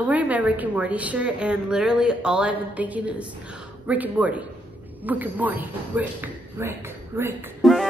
I'm wearing my Rick and Morty shirt and literally all I've been thinking is Rick and Morty. Rick and Morty. Rick, Rick, Rick. Hi,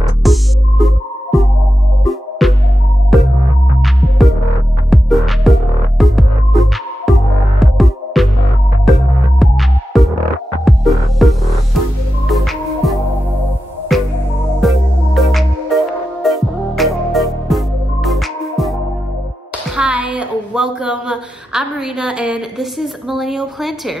welcome. I'm Marina and this is Millennial Planter.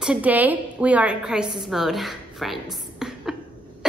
Today we are in crisis mode, friends.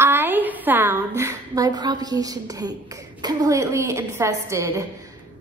I found my propagation tank completely infested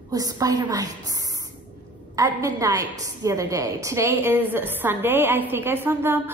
with spider mites at midnight the other day. Today is Sunday. I think I found them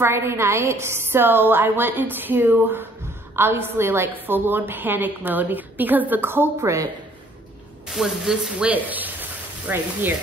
Friday night. So I went into obviously like full blown panic mode because the culprit was this witch right here.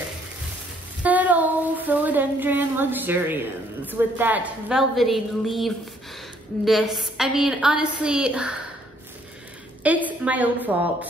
Little philodendron luxurians with that velvety leafness. I mean, honestly, it's my own fault.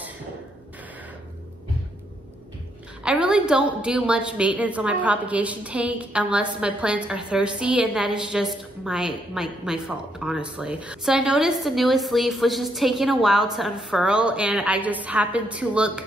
I really don't do much maintenance on my propagation tank unless my plants are thirsty and that is just my, my, my fault, honestly. So I noticed the newest leaf was just taking a while to unfurl and I just happened to look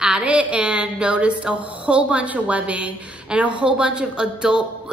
at it and noticed a whole bunch of webbing and a whole bunch of adult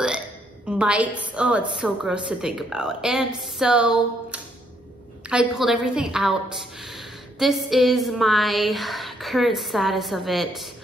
mites. Oh, it's so gross to think about. And so I pulled everything out. This is my current status of it.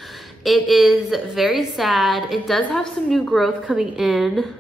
It is very sad. It does have some new growth coming in.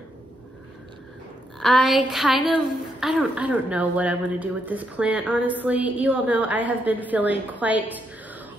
I kind of, I don't, I don't know what I'm gonna do with this plant, honestly. You all know I have been feeling quite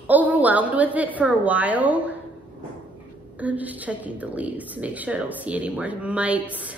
overwhelmed with it for a while. I'm just checking the leaves to make sure I don't see any more mites.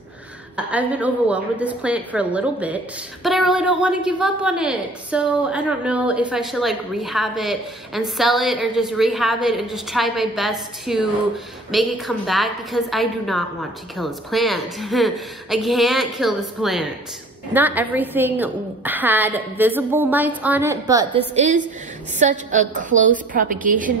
I've been overwhelmed with this plant for a little bit, but I really don't want to give up on it. So I don't know if I should like rehab it and sell it or just rehab it and just try my best to make it come back because I do not want to kill this plant. I can't kill this plant. Not everything had visible mites on it, but this is such a close propagation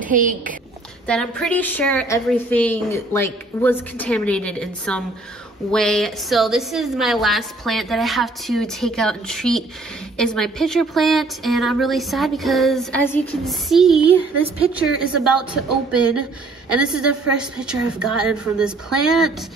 tank that I'm pretty sure everything like was contaminated in some way. So this is my last plant that I have to take out and treat is my pitcher plant. And I'm really sad because as you can see, this pitcher is about to open. And this is the first picture I've gotten from this plant.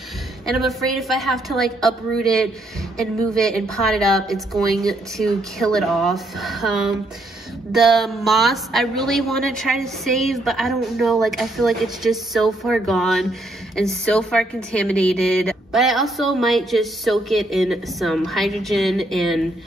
And I'm afraid if I have to like uproot it and move it and pot it up, it's going to kill it off. Um, the moss, I really want to try to save, but I don't know. Like, I feel like it's just so far gone and so far contaminated. But I also might just soak it in some hydrogen and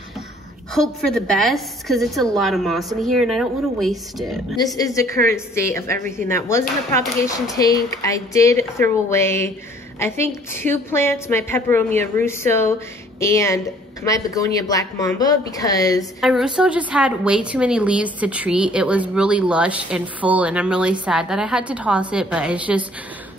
hope for the best because it's a lot of moss in here and I don't want to waste it. This is the current state of everything that was in the propagation tank. I did throw away, I think two plants, my Peperomia rosso and my begonia black mamba because my rosso just had way too many leaves to treat. It was really lush and full and I'm really sad that I had to toss it, but it's just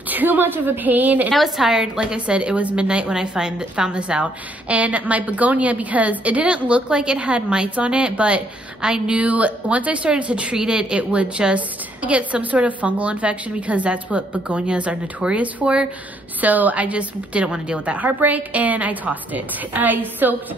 too much of a pain. And I was tired. Like I said, it was midnight when I find, found this out. And my begonia, because it didn't look like it had mites on it, but I knew once I started to treat it, it would just get some sort of fungal infection because that's what begonias are notorious for. So I just didn't want to deal with that heartbreak and I tossed it. I soaked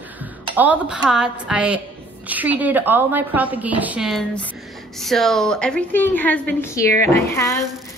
all the pots. I treated all my propagations. So everything has been here. I have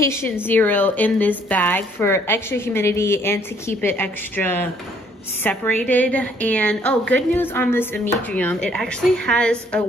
patient zero in this bag for extra humidity and to keep it extra separated. And oh, good news on this Emedrium. It actually has a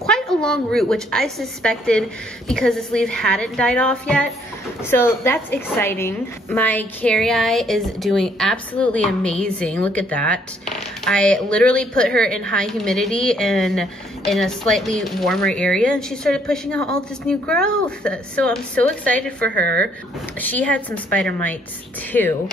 quite a long root, which I suspected because this leaf hadn't died off yet. So that's exciting. My carrii is doing absolutely amazing. Look at that. I literally put her in high humidity and in a slightly warmer area and she started pushing out all this new growth. So I'm so excited for her. She had some spider mites too.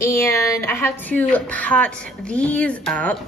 And I have to pot these up.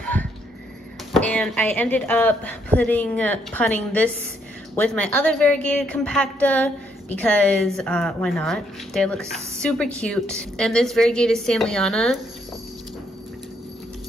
And I ended up putting, uh, potting this with my other variegated compacta because uh, why not? They look super cute. And this variegated Samliana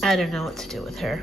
I don't know what to do with her.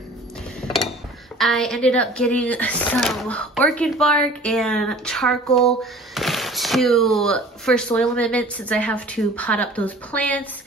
I ended up getting some orchid bark and charcoal to for soil amendment since I have to pot up those plants.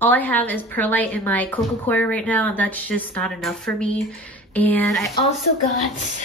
All I have is perlite in my coco coir right now and that's just not enough for me. And I also got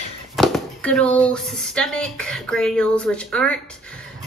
good old systemic granules which aren't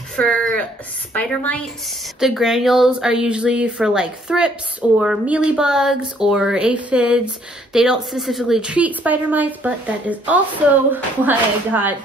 for spider mites. The granules are usually for like thrips or mealybugs or aphids. They don't specifically treat spider mites, but that is also why I got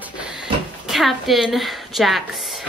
Captain Jack's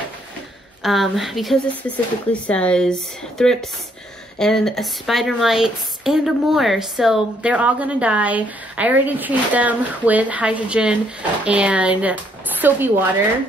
um, because it specifically says thrips and spider mites and more. So they're all gonna die. I already treat them with hydrogen and soapy water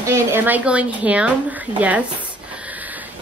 and am I going ham? Yes.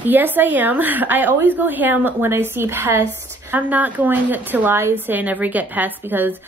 Yes, I am. I always go ham when I see pests. I'm not going to lie and say I never get pests because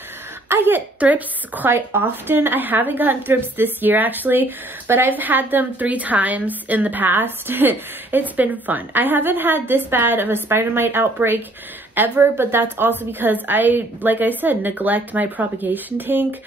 I get thrips quite often. I haven't gotten thrips this year actually, but I've had them three times in the past. it's been fun. I haven't had this bad of a spider mite outbreak ever, but that's also because I, like I said, neglect my propagation tank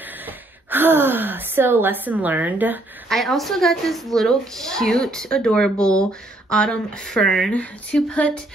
so lesson learned. I also got this little cute, adorable autumn fern to put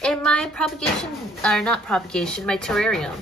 in my propagation, or not propagation, my terrarium.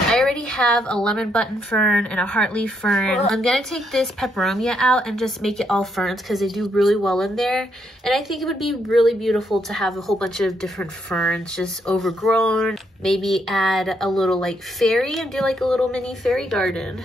I already have a lemon button fern and a heartleaf fern. I'm gonna take this peperomia out and just make it all ferns because they do really well in there. And I think it would be really beautiful to have a whole bunch of different ferns just overgrown. Maybe add a little like fairy and do like a little mini fairy garden.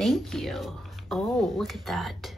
Thank you. Oh, look at that.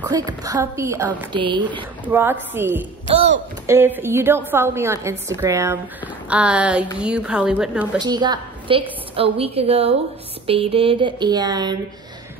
Quick puppy update. Roxy, oh, if you don't follow me on Instagram, uh, you probably wouldn't know, but she got fixed a week ago, spaded, and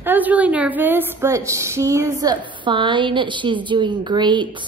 I was really nervous, but she's fine. She's doing great.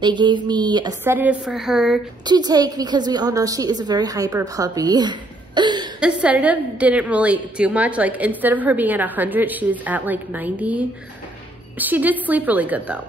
They gave me a sedative for her to take because we all know she is a very hyper puppy. the sedative didn't really do much. Like instead of her being at 100, she was at like 90. She did sleep really good though.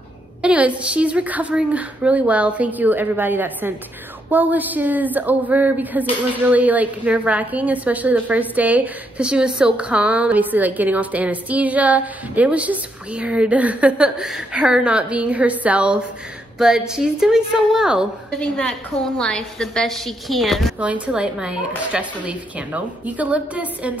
Anyways, she's recovering really well. Thank you everybody that sent well wishes over because it was really like nerve wracking, especially the first day because she was so calm, obviously like getting off the anesthesia. It was just weird, her not being herself but she's doing so well. Living that cone life the best she can. Going to light my stress relief candle. Eucalyptus and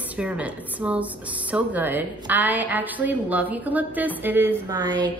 spearmint. It smells so good. I actually love eucalyptus. It is my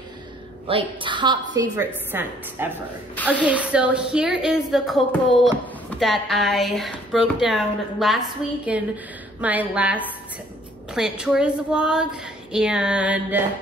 like top favorite scent ever. Okay, so here is the cocoa that I broke down last week in my last plant chores vlog. And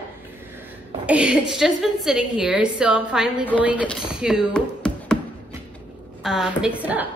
it's just been sitting here, so I'm finally going to uh, mix it up.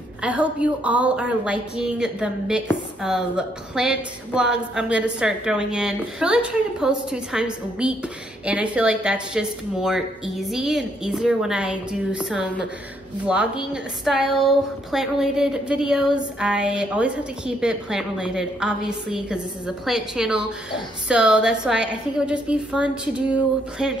I hope you all are liking the mix of plant vlogs I'm gonna start throwing in. Really trying to post two times a week and I feel like that's just more easy and easier when I do some vlogging style plant related videos. I always have to keep it plant related, obviously, because this is a plant channel. So that's why I think it would just be fun to do plant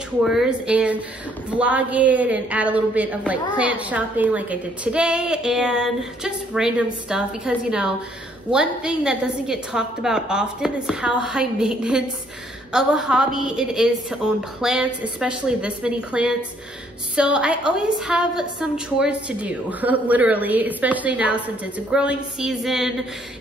tours and vlog it and add a little bit of like plant shopping like I did today and just random stuff because, you know, one thing that doesn't get talked about often is how high maintenance of a hobby it is to own plants, especially this many plants. So I always have some chores to do, literally, especially now since it's a growing season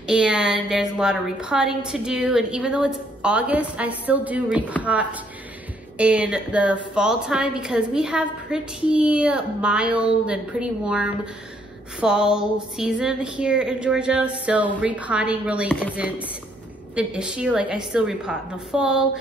and there's a lot of repotting to do. And even though it's August, I still do repot in the fall time because we have pretty mild and pretty warm fall season here in Georgia. So repotting really isn't an issue. Like I still repot in the fall.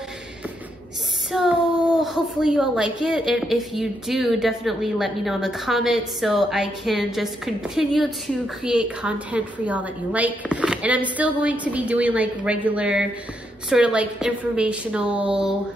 So hopefully you all like it. And if you do, definitely let me know in the comments so I can just continue to create content for y'all that you like. And I'm still going to be doing like regular sort of like informational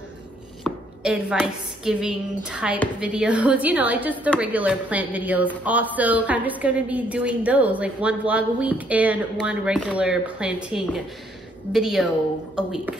advice giving type videos, you know, like just the regular plant videos. Also, I'm just gonna be doing those, like one vlog a week and one regular planting video a week.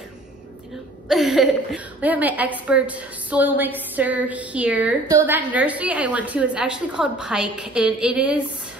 We have my expert soil mixer here. So that nursery I went to is actually called Pike and it is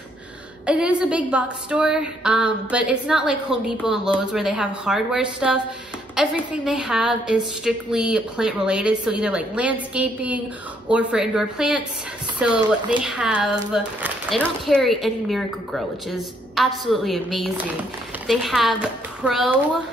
it is a big box store, um, but it's not like Home Depot and Lowe's where they have hardware stuff. Everything they have is strictly plant related, so either like landscaping or for indoor plants. So they have, they don't carry any Miracle-Gro, which is absolutely amazing. They have Pro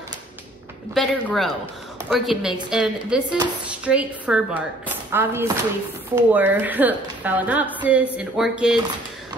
Better Grow orchid mix and this is straight fir barks obviously for phalaenopsis and orchids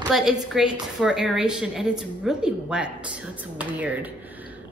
but it's great for aeration and it's really wet. That's weird.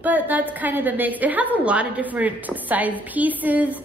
But that's kind of the mix. It has a lot of different size pieces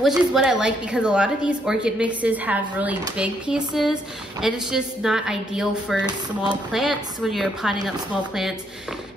which is what I like because a lot of these orchid mixes have really big pieces and it's just not ideal for small plants when you're potting up small plants.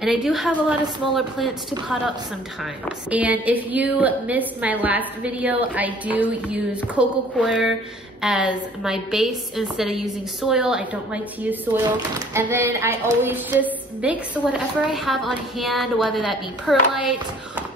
And I do have a lot of smaller plants to pot up sometimes. And if you missed my last video, I do use coco coir as my base instead of using soil. I don't like to use soil. And then I always just mix whatever I have on hand, whether that be perlite,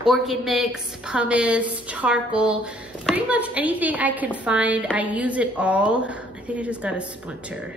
orchid mix, pumice, charcoal, pretty much anything I can find, I use it all. I think I just got a splinter.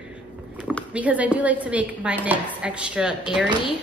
Because I do like to make my mix extra airy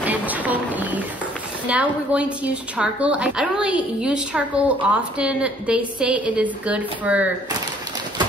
and chunky. Now we're going to use charcoal. I, I don't really use charcoal often. They say it is good for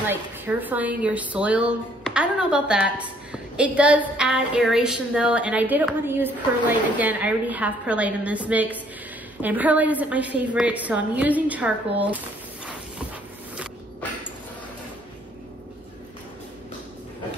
like purifying your soil. I don't know about that. It does add aeration though, and I didn't want to use perlite again. I already have perlite in this mix. And perlite isn't my favorite, so I'm using charcoal.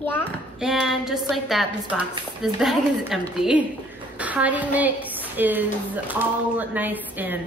Yeah. And just like that, this box, this bag is empty. Potting mix is all nice and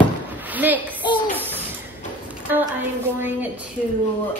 mixed. Now I am going to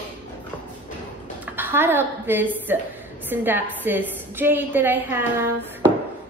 pot up this Scindapsus jade that I have.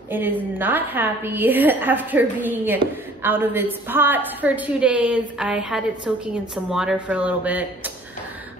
It is not happy after being out of its pot for two days. I had it soaking in some water for a little bit.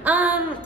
Um,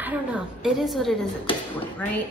I don't know. It is what it is at this point, right?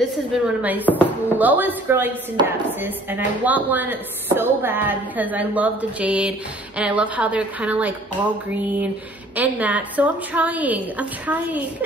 This has been one of my slowest growing Scindapsus and I want one so bad because I love the jade and I love how they're kind of like all green and matte. So I'm trying, I'm trying.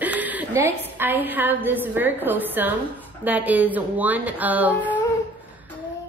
Next, I have this Verrucosum that is one of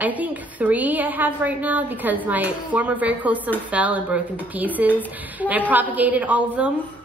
I think three I have right now because my former verrucosum fell and broke into pieces and I propagated all of them.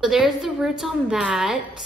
So there's the roots on that.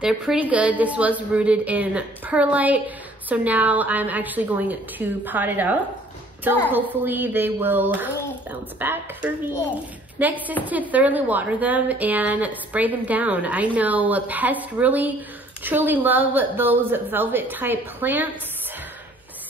They're pretty good. This was rooted in perlite. So now I'm actually going to pot it up. So hopefully they will bounce back for me. Next is to thoroughly water them and spray them down. I know pests really, truly love those velvet type plants.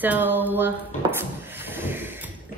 So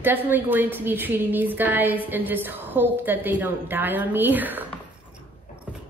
definitely going to be treating these guys and just hope that they don't die on me.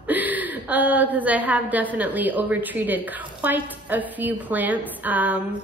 because uh, I have definitely over-treated quite a few plants. Um,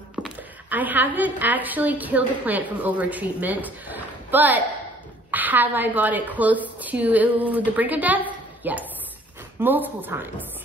I haven't actually killed a plant from over-treatment, but have I brought it close to the brink of death? Yes, multiple times.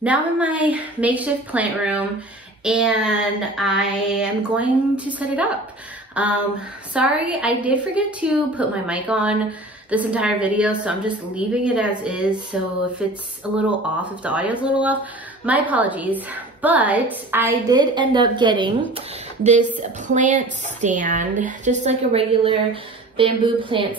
Now I'm in my makeshift plant room and I am going to set it up. Um, sorry, I did forget to put my mic on this entire video, so I'm just leaving it as is. So if it's a little off, if the audio's a little off, my apologies. But I did end up getting this plant stand, just like a regular bamboo plant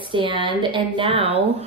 stand. And now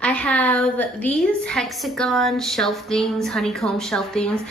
I have these hexagon shelf things, honeycomb shelf things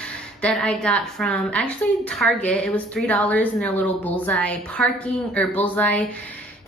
that I got from actually Target. It was $3 in their little bullseye parking or bullseye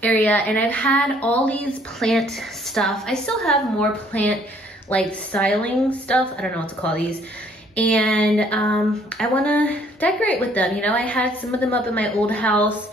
area. And I've had all these plant stuff. I still have more plant like styling stuff. I don't know what to call these. And um, I wanna decorate with them. You know, I had some of them up in my old house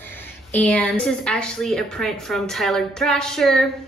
and this is actually a print from Tyler Thrasher.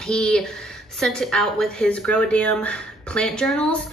He sent it out with his Grow Damn plant journals.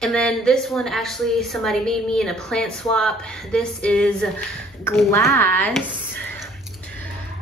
And then this one actually somebody made me in a plant swap. This is glass.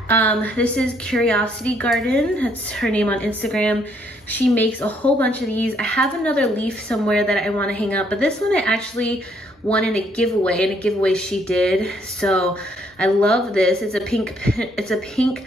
Um, this is Curiosity Garden. That's her name on Instagram. She makes a whole bunch of these. I have another leaf somewhere that I want to hang up, but this one I actually won in a giveaway, in a giveaway she did. So I love this. It's a pink, it's a pink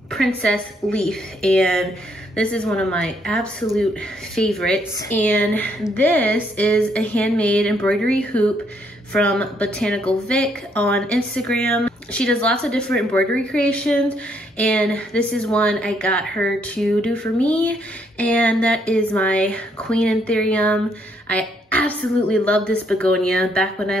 princess leaf and this is one of my absolute favorites. And this is a handmade embroidery hoop from Botanical Vic on Instagram. She does lots of different embroidery creations and this is one I got her to do for me and that is my Queen Anthurium. I absolutely love this begonia back when I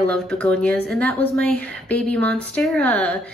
loved begonias and that was my baby Monstera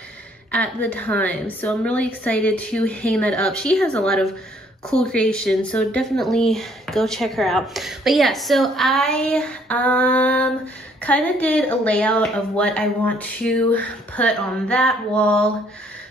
at the time. So I'm really excited to hang that up. She has a lot of cool creation. so definitely go check her out. But yeah, so I um kind of did a layout of what I want to put on that wall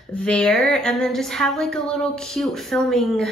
there and then just have like a little cute filming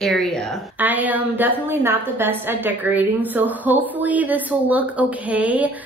area. I am definitely not the best at decorating, so hopefully this will look okay.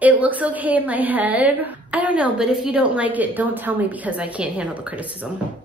It looks okay in my head. I don't know, but if you don't like it, don't tell me because I can't handle the criticism.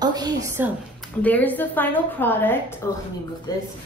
Okay, so there's the final product. Oh, let me move this.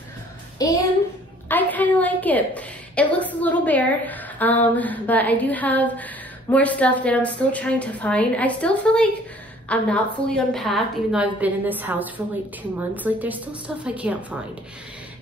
And I kind of like it. It looks a little bare, um, but I do have more stuff that I'm still trying to find. I still feel like I'm not fully unpacked, even though I've been in this house for like two months. Like there's still stuff I can't find.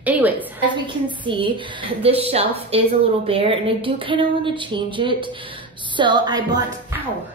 Anyways, as we can see, this shelf is a little bare and I do kind of want to change it. So I bought, ow,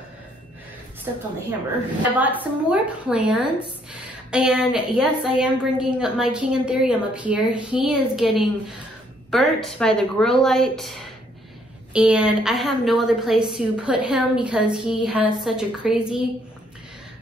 stepped on the hammer. I bought some more plants and yes, I am bringing my King Anthurium up here. He is getting burnt by the grow light and I have no other place to put him because he has such a crazy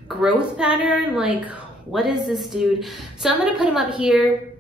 growth pattern. Like, what is this dude? So I'm gonna put him up here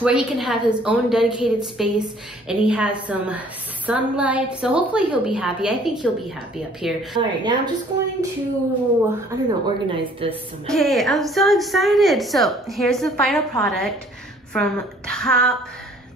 where he can have his own dedicated space and he has some sunlight. So hopefully he'll be happy. I think he'll be happy up here. All right, now I'm just going to, I don't know, organize this somehow. Okay, I'm so excited. So here's the final product from top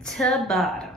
to bottom.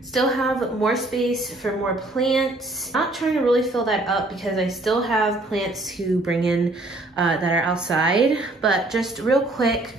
Still have more space for more plants. Not trying to really fill that up because I still have plants to bring in uh, that are outside, but just real quick,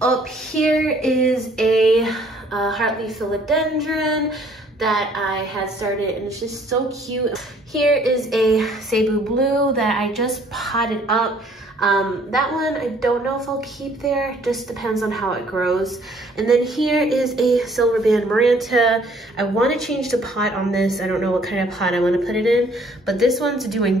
up here is a uh, heartleaf philodendron that I had started and it's just so cute. Here is a Cebu Blue that I just potted up um, that one, I don't know if I'll keep there. Just depends on how it grows. And then here is a silver band Maranta. I want to change the pot on this. I don't know what kind of pot I want to put it in, but this one's doing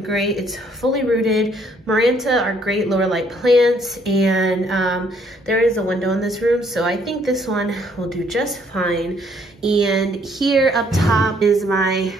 great. It's fully rooted. Maranta are great lower light plants, and um, there is a window in this room, so I think this one will do just fine. And here up top is my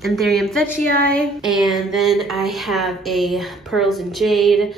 Anthurium veitchii, and then I have a Pearls and Jade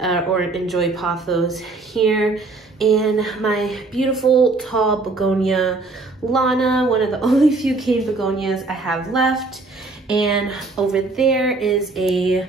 uh, or N'Joy pothos here. And my beautiful tall begonia, Lana, one of the only few cane begonias I have left. And over there is a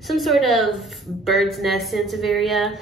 some sort of bird's nest sansevieria.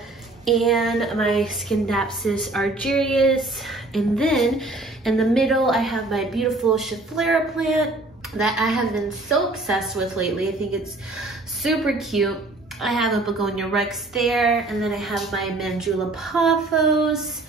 and my Scindapsus argyraeus. And then in the middle, I have my beautiful Schefflera plant that I have been so obsessed with lately. I think it's super cute. I have a Begonia Rex there, and then I have my Manjula Pothos,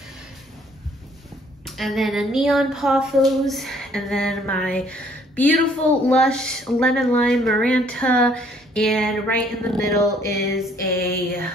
and then a Neon Pothos, and then my beautiful lush lemon lime Maranta, and right in the middle is a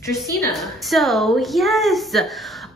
Dracaena. So yes,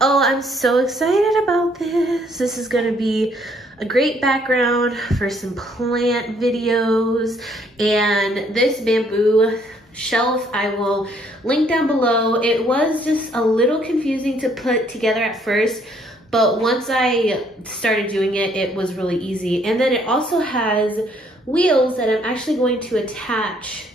oh, I'm so excited about this. This is gonna be a great background for some plant videos and this bamboo shelf I will link down below. It was just a little confusing to put together at first, but once I started doing it, it was really easy. And then it also has wheels that I'm actually going to attach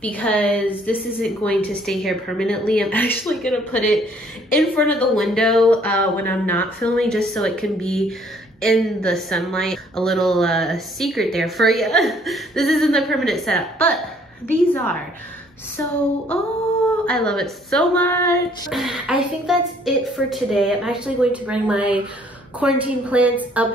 because this isn't going to stay here permanently. I'm actually gonna put it in front of the window uh, when I'm not filming just so it can be in the sunlight. A little uh, secret there for you. this isn't the permanent setup, but these are. So, oh, I love it so much. I think that's it for today. I'm actually going to bring my quarantine plants up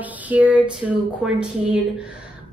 here to quarantine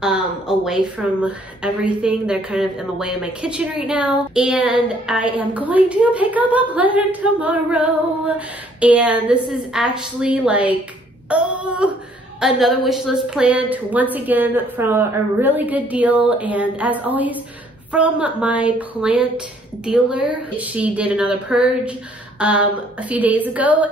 um, away from everything. They're kind of in the way of my kitchen right now. And I am going to pick up a plant tomorrow. And this is actually like, oh, another wish list plant once again for a really good deal. And as always, from my plant dealer. She did another purge um, a few days ago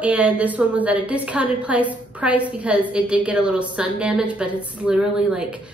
and this one was at a discounted price, price because it did get a little sun damage, but it's literally like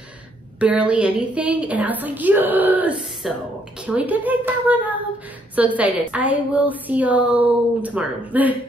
barely anything. And I was like, yes! So I can't wait to pick that one up. So excited. I will see y'all tomorrow.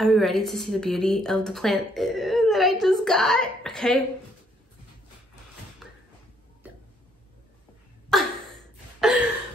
Are we ready to see the beauty of the plant uh, that I just got? Okay.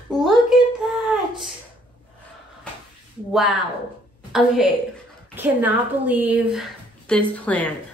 Look at that. Wow. Okay, cannot believe this plant.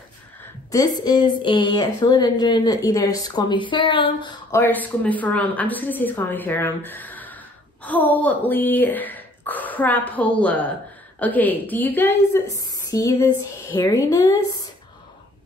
This is a philodendron, either squamiferum or squamiferum. I'm just gonna say squamiferum. Holy crapola. Okay, do you guys see this hairiness?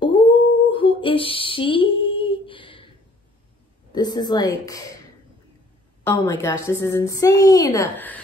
Ooh, who is she? This is like, oh my gosh, this is insane.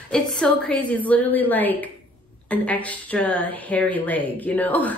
It's so crazy. It's literally like an extra hairy leg, you know?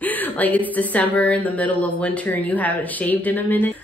like it's December in the middle of winter and you haven't shaved in a minute.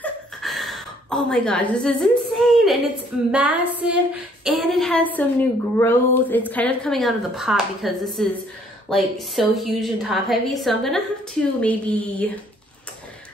oh my gosh, this is insane. And it's massive and it has some new growth. It's kind of coming out of the pot because this is like so huge and top heavy. So I'm gonna have to maybe,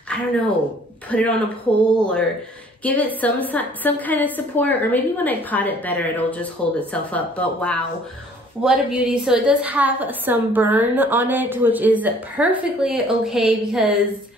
I don't know, put it on a pole or give it some some kind of support or maybe when I pot it better it'll just hold itself up. But wow what a beauty. So it does have some burn on it which is perfectly okay because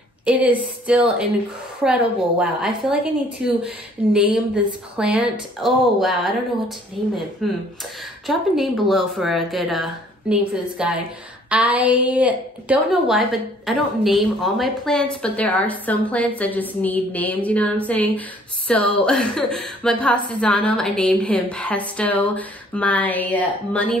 it is still incredible. Wow I feel like I need to name this plant. Oh wow I don't know what to name it. Hmm. Drop a name below for a good uh name for this guy I don't know why, but I don't name all my plants, but there are some plants that just need names, you know what I'm saying? So my pastazanum, I named him Pesto. My uh, money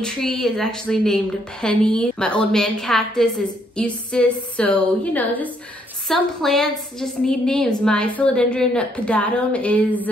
tree is actually named Penny. My old man cactus is Eustace. So, you know, just some plants just need names. My philodendron pedatum is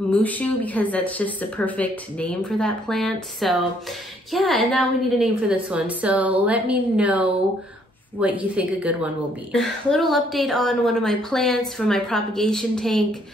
Mushu because that's just the perfect name for that plant. So yeah, and now we need a name for this one. So let me know what you think a good one will be. A little update on one of my plants from my propagation tank.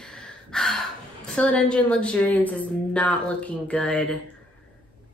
Philodendron luxurians is not looking good.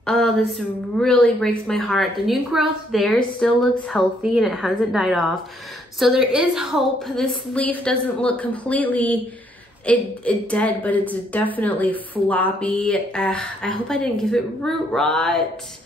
Oh, this really breaks my heart. The new growth there still looks healthy and it hasn't died off. So there is hope. This leaf doesn't look completely it, it dead, but it's definitely floppy. Uh, I hope I didn't give it root rot.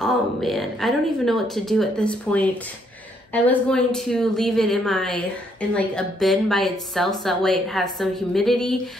Oh man, I don't even know what to do at this point. I was going to leave it in my, in like a bin by itself so that way it has some humidity,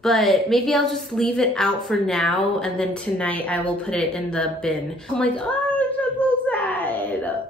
but maybe I'll just leave it out for now and then tonight I will put it in the bin. I'm like, oh, I'm so sad.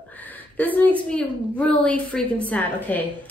This makes me really freaking sad. Okay,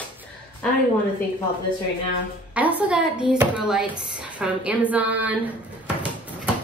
I don't even want to think about this right now. I also got these grow lights from Amazon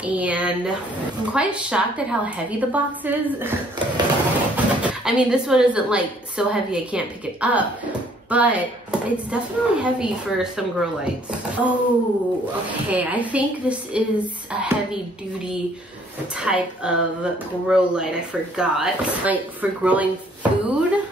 and I'm quite shocked at how heavy the box is. I mean, this one isn't like so heavy I can't pick it up, but it's definitely heavy for some grow lights. Oh, okay. I think this is a heavy duty type of grow light. I forgot. Like for growing food.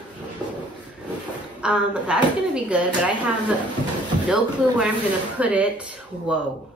Um, that's gonna be good, but I have no clue where I'm gonna put it. Whoa.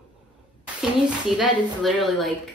Can you see that? It's literally like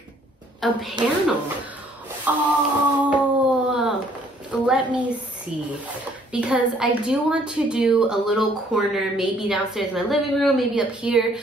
a panel. Oh, let me see. Because I do want to do a little corner, maybe downstairs in my living room, maybe up here,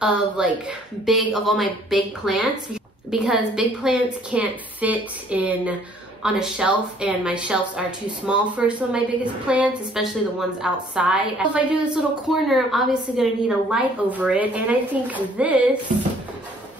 of like big, of all my big plants. Because big plants can't fit in on a shelf and my shelves are too small for some of my biggest plants, especially the ones outside. If I do this little corner, I'm obviously gonna need a light over it and I think this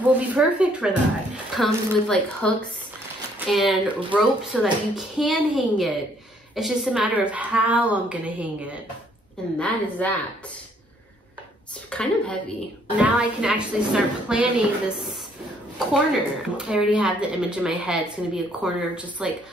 will be perfect for that. Comes with like hooks and rope so that you can hang it. It's just a matter of how I'm gonna hang it. And that is that. It's kind of heavy. Now I can actually start planning this corner. I already have the image in my head. It's gonna be a corner of just like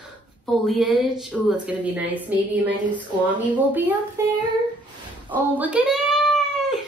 foliage. Ooh, that's gonna be nice. Maybe my new squammy will be up there. Oh, look at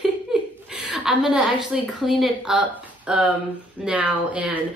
it. I'm gonna actually clean it up um, now and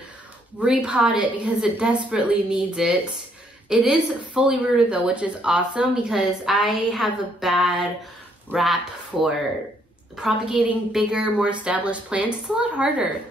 repot it because it desperately needs it. It is fully rooted though, which is awesome because I have a bad rap for propagating bigger, more established plants. It's a lot harder.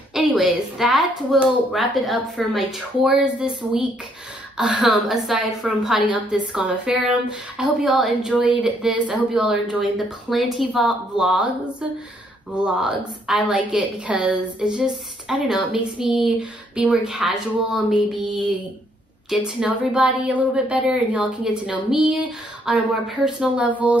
Anyways, that will wrap it up for my chores this week. Um, aside from potting up this squamiferum. I hope you all enjoyed this. I hope you all are enjoying the Plantivalt vlogs. Vlogs. I like it because it's just, I don't know, it makes me be more casual and maybe get to know everybody a little bit better and y'all can get to know me on a more personal level.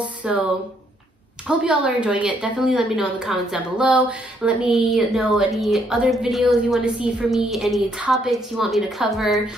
So Hope you all are enjoying it. Definitely let me know in the comments down below. Let me know any other videos you want to see from me, any topics you want me to cover.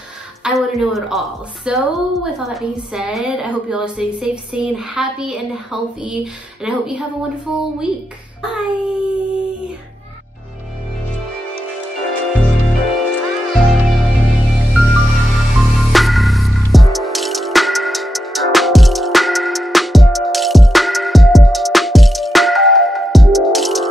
I want to know it all. So with all that being said, I hope you all are staying safe, staying happy and healthy, and I hope you have a wonderful week. Bye!